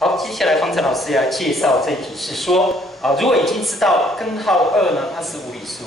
好，接下来方程老师要介绍这一题是说，啊，如果已经知道根号二呢，它是无理数，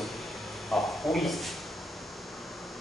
好，无理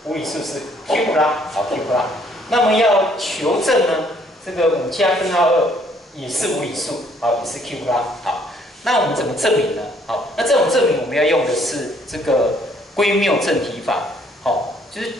无理数是 Q 啦，好 Q 啦，那么要求证呢，这个五加根号二也是无理数，好，也是 Q 啦，好，那我们怎么证明呢？好，那这种证明我们要用的是这个归谬证题法，好，就是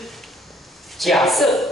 假设，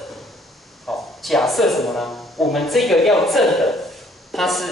好，假设什么呢？我们这个要证的。它是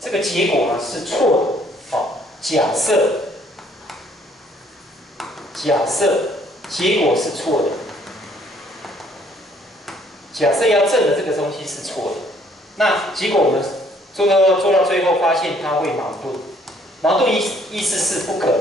这个结果呢是错的，好，假设假设结果是错的，假设要证的这个东西是错的，那结果我们做到做到最后发现它会矛盾，矛盾意意思是不可能。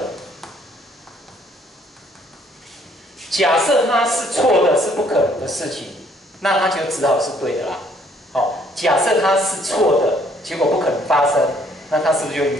假设它是错的，是不可能的事情，那它就只好是对的啦。好，假设它是错的，结果不可能发生，那它是不是就一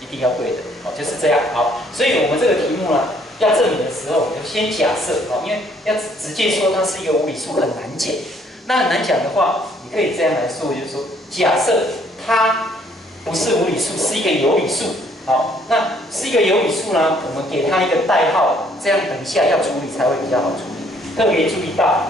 一定要对的？好，就是这样。好，所以我们这个题目呢，要证明的时候，我们就先假设。好，因为要直接说它是一个无理数很难解。那很难讲的话，你可以这样来说，就是说，假设它不是无理数，是一个有理数。好，那是一个有理数呢，我们给它一个代号，这样等一下要处理才会比较好处理。特别注意到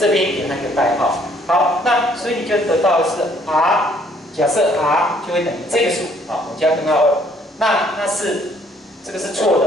这边给它一个代号。好，那所以你就得到的是 r，假设 r 就会等于这个数，好，我加根号二，那那是这个是错的，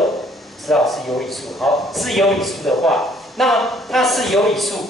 只好是有理数。好，是有理数的话，那它是有理数，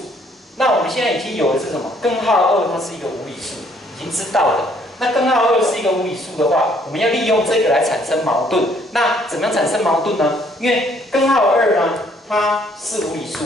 那我们现在已经有的是什么？根号二它是一个无理数，已经知道了。那根号二是一个无理数的话，我们要利用这个来产生矛盾。那怎么样产生矛盾呢？因为根号二呢，它是无理数。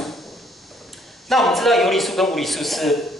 那我们知道有理数跟无理数是。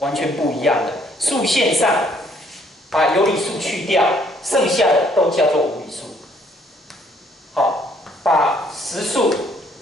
完全不一样的数线上，把有理数去掉，剩下的都叫做无理数。好，把实数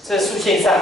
这数线上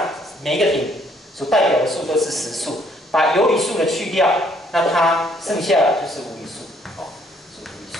每一个点所代表的数都是实数，把有理数的去掉，那它剩下的就是无理数。好，是无理数。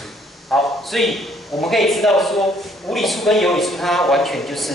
好，所以我们可以知道说，无理数跟有理数它完全就是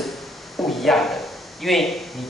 不一样的，因为你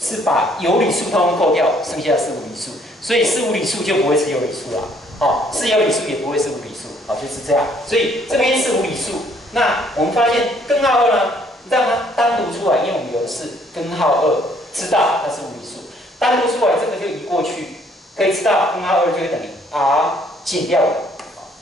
是把有理数通通扣掉，剩下是无理数。所以是无理数就不会是有理数了，哦，是有理数也不会是无理数，好，就是这样。所以这边是无理数，那我们发现根号二呢，让它单独出来，因为我们有的是根号二，知道它是无理数，单独出来这个就移过去，可以知道根号二就会等于 r 减掉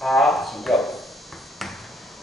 ，r 减掉。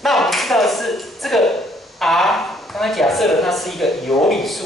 那我们知道的是这个 r，刚才假设了它是一个有理数，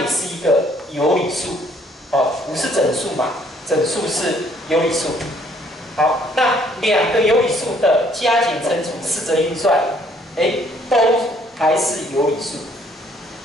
也是一个有理数。哦，五是整数嘛，整数是有理数。好，那两个有理数的加减乘除四则运算，哎，都还是有理数，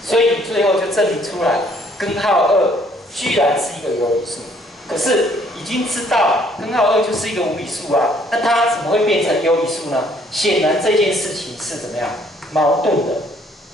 所以最后就证明出来根号二居然是一个有理数。可是已经知道根号二就是一个无理数啊，那它怎么会变成有理数呢？显然这件事情是怎么样矛盾的，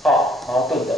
哦，矛盾的，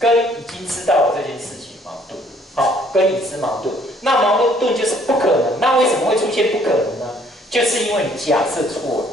跟已经知道了这件事情矛盾。好，跟已知矛盾，那矛盾就是不可能。那为什么会出现不可能呢？就是因为你假设错了。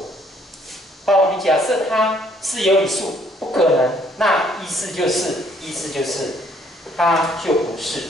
好，你假设它是有理数，不可能。那意思就是，意思就是它就不是。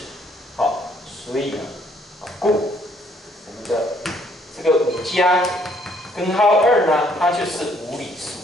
好，所以呢，故我们的这个五加根号二呢，它就是无理数。